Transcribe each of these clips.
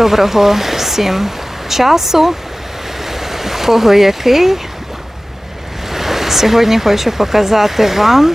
Доброго всім часу, в кого який. Сьогодні хочу показати вам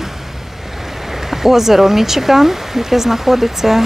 озеро Мічиган, яке знаходиться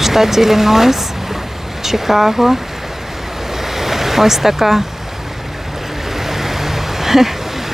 в штаті Іллінойс, Чикаго. Ось така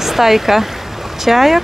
стайка чайок.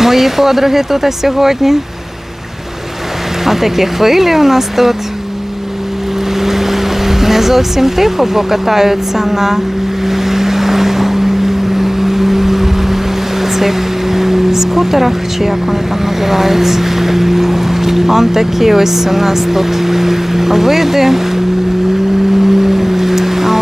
Мої подруги тут сьогодні. Отакі хвилі у нас тут. Не зовсім тихо, бо катаються на цих скутерах, чи як вони там називаються. Он такі ось у нас тут види.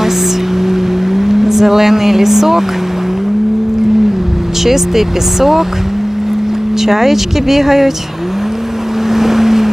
Ось зелений лісок, чистий пісок, чаєчки бігають.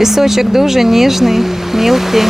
Пісочок дуже ніжний, мілкий.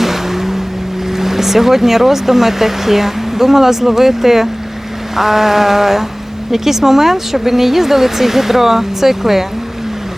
І сьогодні роздуми такі. Думала зловити а, якийсь момент, щоб не їздили ці гідроцикли,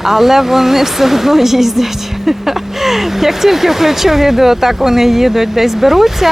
але вони все одно їздять. Як тільки включу відео, так вони їдуть, десь беруться.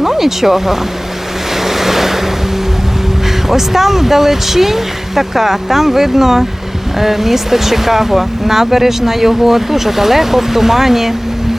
Ну нічого. Ось там вдалечінь така, там видно місто Чикаго. Набережна його дуже далеко, в тумані,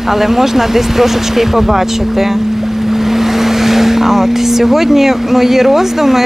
але можна десь трошечки і побачити. От сьогодні мої роздуми.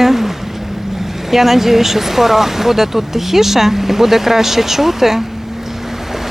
Я сподіваюся, що скоро буде тут тихіше і буде краще чути.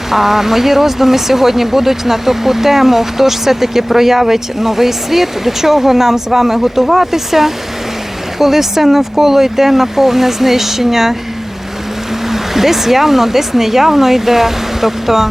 А мої роздуми сьогодні будуть на таку тему, хто ж все-таки проявить новий світ, до чого нам з вами готуватися, коли все навколо йде на повне знищення. Десь явно, десь неявно йде. Тобто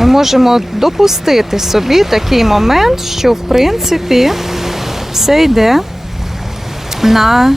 ми можемо допустити собі такий момент, що в принципі все йде на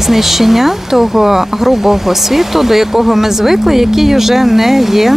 знищення того грубого світу, до якого ми звикли, який вже не є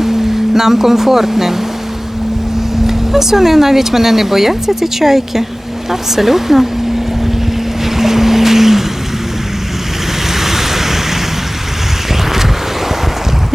нам комфортним. Ось вони навіть мене не бояться, ці чайки. Абсолютно.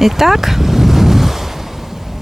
І так,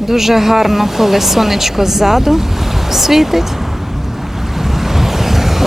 дуже гарно, коли сонечко ззаду світить.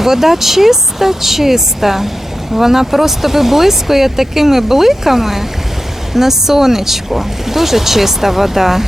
Вода чиста, чиста. Вона просто виблискує такими бликами на сонечку. Дуже чиста вода.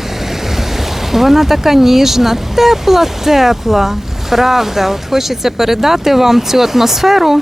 Вона така ніжна, тепла, тепла. Правда, от хочеться передати вам цю атмосферу.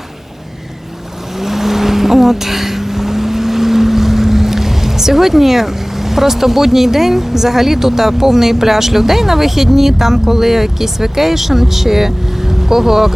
От. Сьогодні просто будній день. Взагалі тут повний пляж людей на вихідні, там коли якийсь векейшн чи кого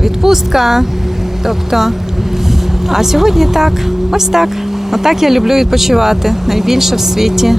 відпустка. Тобто, а сьогодні так, ось так. Отак я люблю відпочивати найбільше в світі,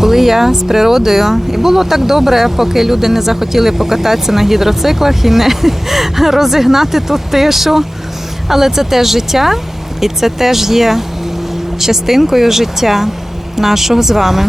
коли я з природою. І було так добре, поки люди не захотіли покататися на гідроциклах і не розігнати тут тишу. Але це теж життя, і це теж є частинкою життя нашого з вами.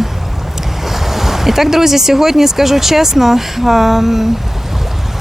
І так, друзі, сьогодні скажу чесно,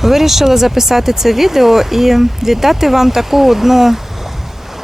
вирішила записати це відео і віддати вам таку одну,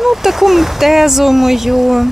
ну, таку тезу мою,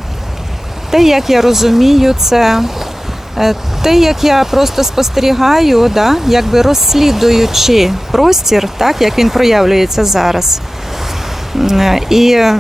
те, як я розумію це, е, те, як я просто спостерігаю, да, якби розслідуючи простір, так, як він проявлюється зараз. Е, І е,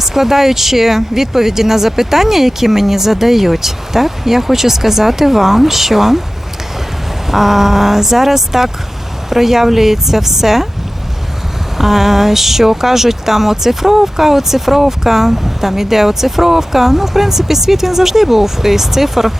складаючи відповіді на запитання, які мені задають, так, я хочу сказати вам, що а, зараз так проявлюється все, а, що кажуть там оцифровка, оцифровка, там іде оцифровка. Ну, в принципі, світ він завжди був із цифр,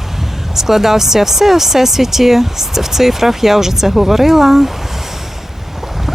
складався все в всесвіті, в цифрах, я вже це говорила.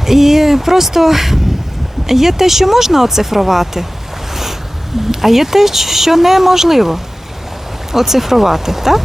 І просто Є те, що можна оцифрувати, а є те, що неможливо оцифрувати, так?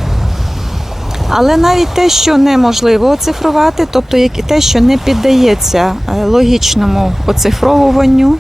Але навіть те, що неможливо оцифрувати, тобто те, що не піддається е, логічному оцифровуванню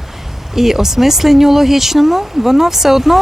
і осмисленню логічному, воно все одно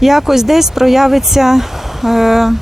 якось десь проявиться, е,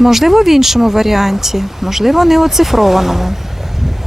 можливо, в іншому варіанті, можливо, не оцифрованому.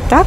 Так?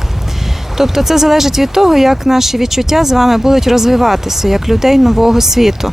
Тобто це залежить від того, як наші відчуття з вами будуть розвиватися, як людей нового світу.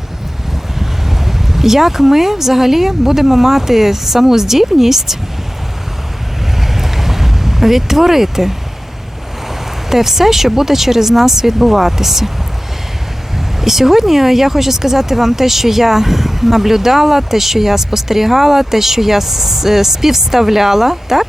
як ми взагалі будемо мати саму здібність відтворити те все, що буде через нас відбуватися. І сьогодні я хочу сказати вам те, що я наблюдала, те, що я спостерігала, те, що я е, співставляла, так?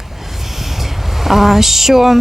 Що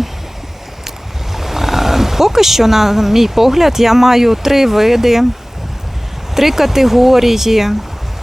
поки що, на мій погляд, я маю три види, три категорії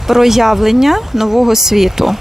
проявлення нового світу.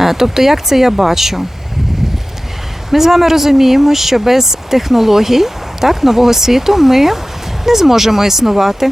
Е, Тобто, як це я бачу? Ми з вами розуміємо, що без технологій так, нового світу ми не зможемо існувати.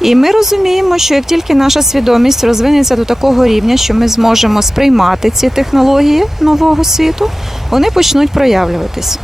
І ми розуміємо, що як тільки наша свідомість розвинеться до такого рівня, що ми зможемо сприймати ці технології нового світу, вони почнуть проявлюватись.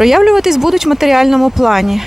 Проявлюватись будуть в матеріальному плані.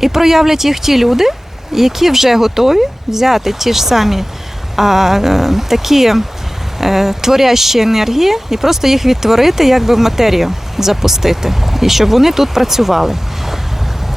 І проявлять їх ті люди, які вже готові взяти ті ж самі а, е, такі е, творящі енергії і просто їх відтворити, якби в матерію запустити, і щоб вони тут працювали.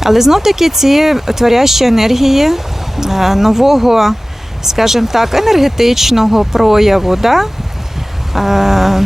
Але знов таки ці творящі енергії е, нового, скажімо так, енергетичного прояву, да? е,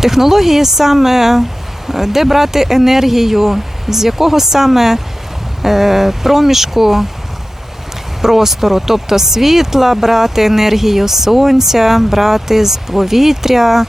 технології саме, де брати енергію, з якого саме е, проміжку простору, тобто світла, брати енергію сонця, брати з повітря,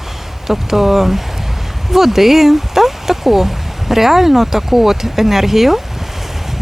тобто води, та, таку реально таку от енергію,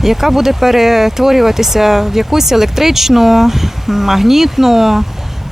яка буде перетворюватися в якусь електричну, магнітну,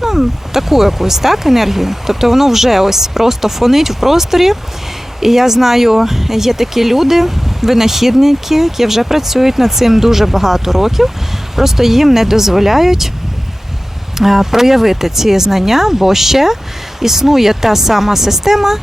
ну, таку якусь так, енергію. Тобто воно вже ось просто фонить в просторі. І я знаю, є такі люди, винахідники, які вже працюють над цим дуже багато років. Просто їм не дозволяють е, проявити ці знання, бо ще існує та сама система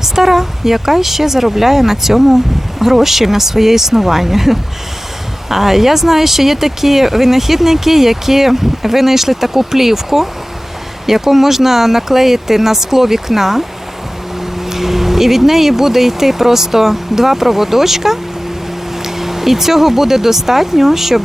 стара, яка ще заробляє на цьому гроші на своє існування. Я знаю, що є такі винахідники, які винайшли таку плівку, яку можна наклеїти на скло вікна. І від неї буде йти просто два проводочка. І цього буде достатньо, щоб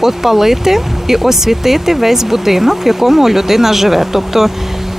отпалити і освітити весь будинок, в якому людина живе. Тобто,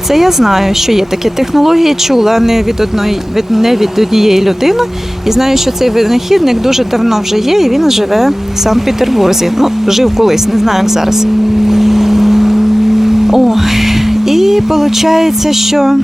це я знаю, що є такі технології, чула не від одної від не від однієї людини. І знаю, що цей винахідник дуже давно вже є, і він живе в Санкт-Петербурзі. Ну, жив колись, не знаю, як зараз. О, і виходить, що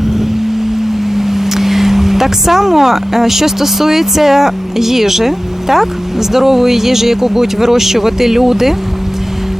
так само, е, що стосується їжі, так? здорової їжі, яку будуть вирощувати люди,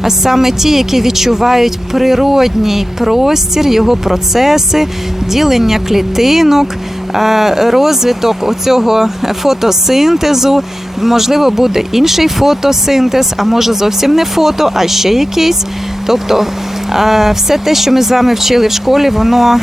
а саме ті, які відчувають природній простір, його процеси, ділення клітинок, е, розвиток оцього фотосинтезу. Можливо, буде інший фотосинтез, а може зовсім не фото, а ще якийсь. Тобто е, все те, що ми з вами вчили в школі, воно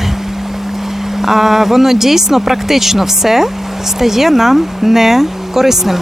а воно дійсно практично все стає нам не корисним.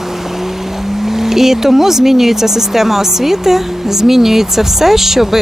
І тому змінюється система освіти, змінюється все, щоб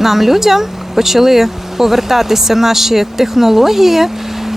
нам, людям, почали повертатися наші технології,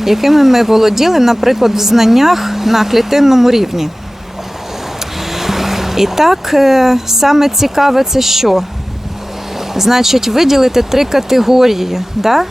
якими ми володіли, наприклад, в знаннях на клітинному рівні. І так, е, саме цікаве це що? Значить, виділити три категорії. Да?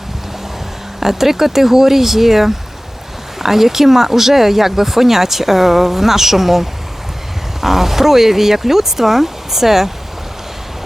Е, три категорії, а які вже якби фонять е, в нашому прояві як людства. Це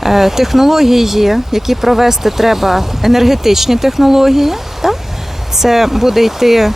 е, технології, які провести треба енергетичні технології. Так? Це буде йти е,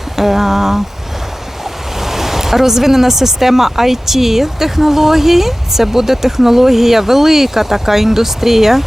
розвинена система IT технології. Це буде технологія, велика така індустрія,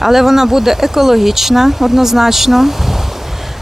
але вона буде екологічна однозначно.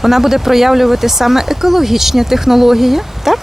Вона буде проявлювати саме екологічні технології, так?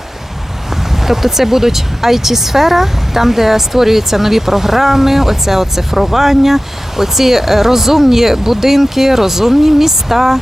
Тобто це будуть IT-сфера, там, де створюються нові програми, оце оцифрування, оці е, розумні будинки, розумні міста,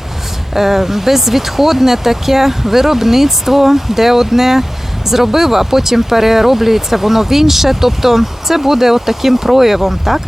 е, безвідходне таке виробництво, де одне зробив, а потім перероблюється воно в інше. Тобто це буде от таким проявом так,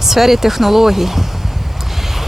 в сфері технологій.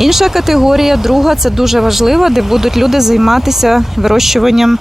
Інша категорія, друга, це дуже важливо, де будуть люди займатися вирощуванням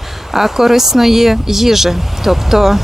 корисної їжі, тобто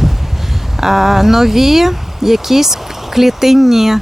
нові якісь клітинні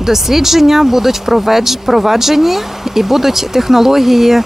дослідження будуть впроваджені і будуть технології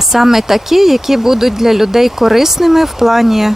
саме такі, які будуть для людей корисними в плані е,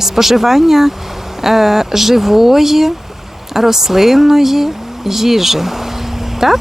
споживання е, живої рослинної їжі. Так?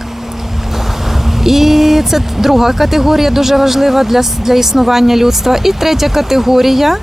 І це друга категорія дуже важлива для, для існування людства. І третя категорія,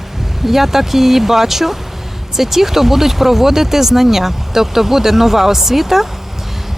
я так її бачу, це ті, хто будуть проводити знання. Тобто буде нова освіта,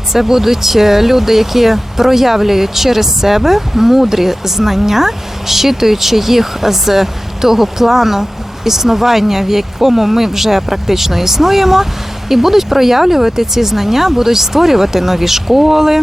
це будуть е, люди, які проявлюють через себе мудрі знання, щитуючи їх з того плану існування, в якому ми вже практично існуємо, і будуть проявлювати ці знання, будуть створювати нові школи,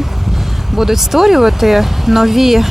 будуть створювати нові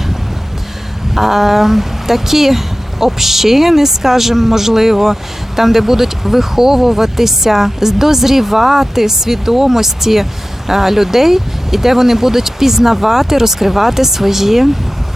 а, такі общини, скажімо, можливо, там, де будуть виховуватися, дозрівати свідомості а, людей, і де вони будуть пізнавати, розкривати свої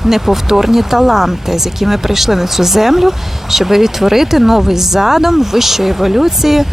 неповторні таланти, з якими прийшли на цю землю, щоб відтворити новий задум вищої еволюції.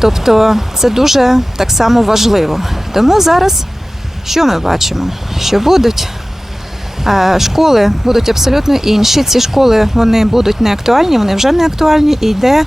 Тобто це дуже так само важливо. Тому зараз що ми бачимо? Що будуть е, школи будуть абсолютно інші. Ці школи вони будуть не актуальні, вони вже не актуальні, і йде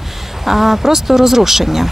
просто розрушення.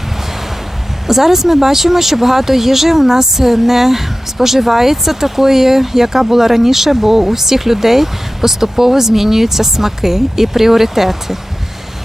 Зараз ми бачимо, що багато їжі у нас е, не споживається такої, яка була раніше, бо у всіх людей поступово змінюються смаки і пріоритети.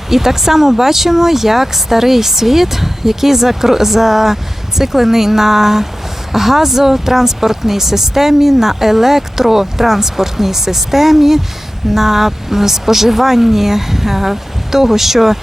І так само бачимо, як старий світ, який зациклений на газотранспортній системі, на електротранспортній системі, на споживанні е, того, що е,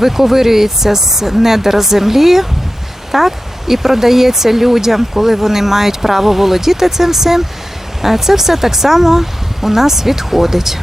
виковирюється з недр землі, так, і продається людям, коли вони мають право володіти цим всім. Е, Це все так само у нас відходить.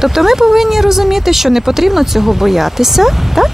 Тобто ми повинні розуміти, що не потрібно цього боятися, так?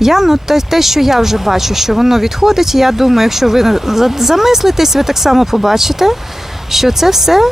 Явно те, те, що я вже бачу, що воно відходить. Я думаю, якщо ви замислитесь, ви так само побачите, що це все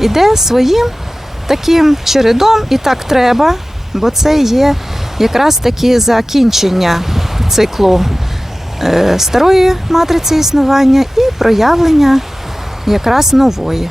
йде своїм таким чередом, і так треба, бо це є якраз таки закінчення циклу е, старої матриці існування і проявлення якраз нової.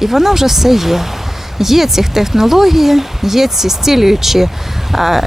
І воно вже все є. Є ці технології, є ці зцілюючі а,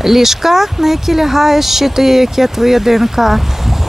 ліжка, на які лягаєш, щитує, яке твоє ДНК,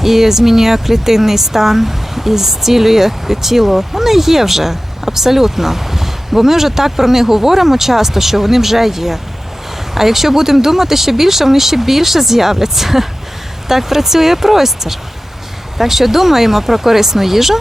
і змінює клітинний стан, і зцілює тіло. Вони є вже абсолютно. Бо ми вже так про них говоримо часто, що вони вже є. А якщо будемо думати ще більше, вони ще більше з'являться. Так працює простір. Так що думаємо про корисну їжу,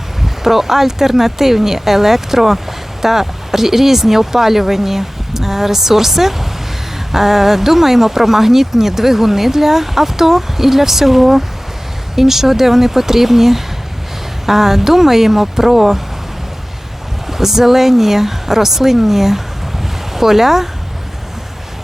про альтернативні електро та різні опалювані е, ресурси. Е, Думаємо про магнітні двигуни для авто і для всього іншого, де вони потрібні. Е, Думаємо про зелені рослинні поля,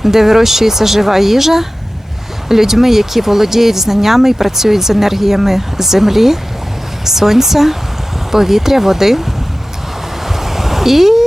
де вирощується жива їжа, людьми, які володіють знаннями і працюють з енергіями землі, сонця, повітря, води. І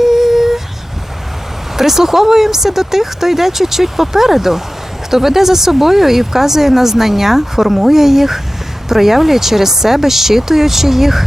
прислуховуємося до тих, хто йде чуть-чуть попереду, хто веде за собою і вказує на знання, формує їх, проявлює через себе, щитуючи їх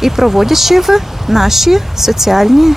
і проводячи в наші соціальні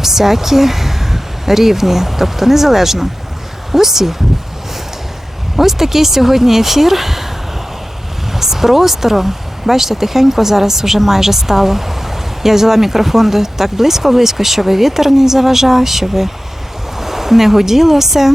всякі рівні, тобто незалежно. Усі. Ось такий сьогодні ефір з простору. Бачите, тихенько зараз вже майже стало. Я взяла мікрофон так близько-близько, щоб вітер не заважав, щоб не гуділо все.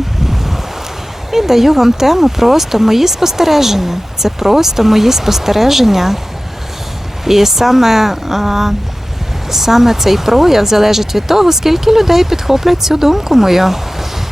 І даю вам тему просто мої спостереження. Це просто мої спостереження. І саме, а, саме цей прояв залежить від того, скільки людей підхоплять цю думку мою.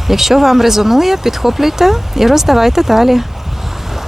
Якщо вам резонує, підхоплюйте і роздавайте далі.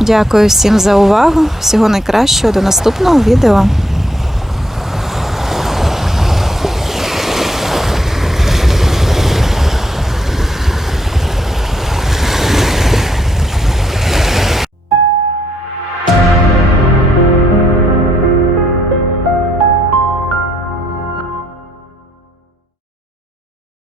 Дякую всім за увагу. Всього найкращого до наступного відео.